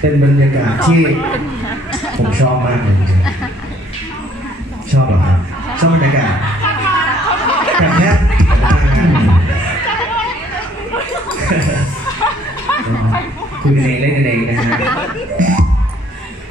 เป็นบรรยากาศที่ผมชอบมากเลยจริงๆชอบเหรอครับชอบบรรยากาศแต่แค่คุยกันเองเล่นกันเองนะฮะ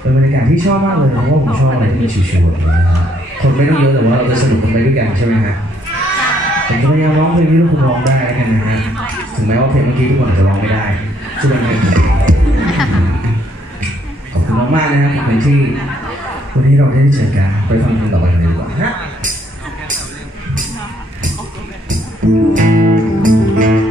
เป็นบรรยากาศที่ชอบมากเลยเพราะว่าผมชอบอะไรที่มันชิวๆแบบนี้นะฮะคนไม่ต้องเยอะแต่ว่าเราจะสนุกกันไปด้วยกันใช่ไหมฮะผมจะพยายามร้องเพลงที่ทุกคนร้องได้แล้วกันนะฮะถึงแม้ว่าเพลงเมื่อกี้ทุกคนอาจจะร้องไม่ได้ช่วยกันให้ผ มากนะครับขอบคุณที่ วันนี้เราได้เจอกันไปฟังเพลงต่อไปกันดีกว่าฮะ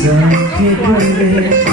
Some people live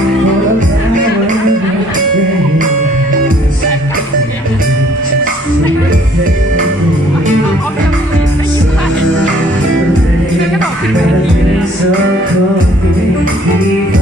coffee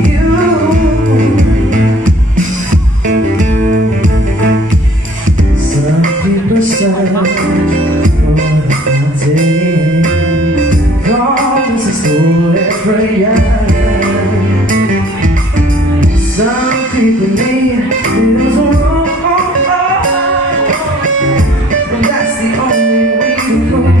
but that's the only way to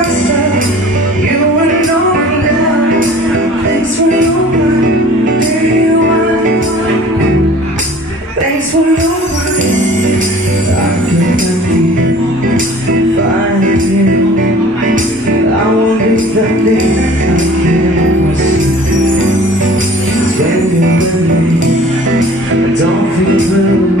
I don't feel blue.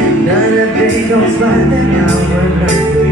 Another day goes by, then I will not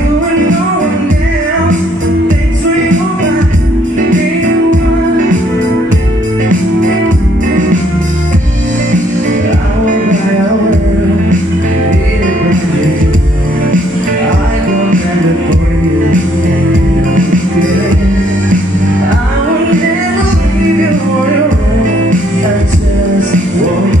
我。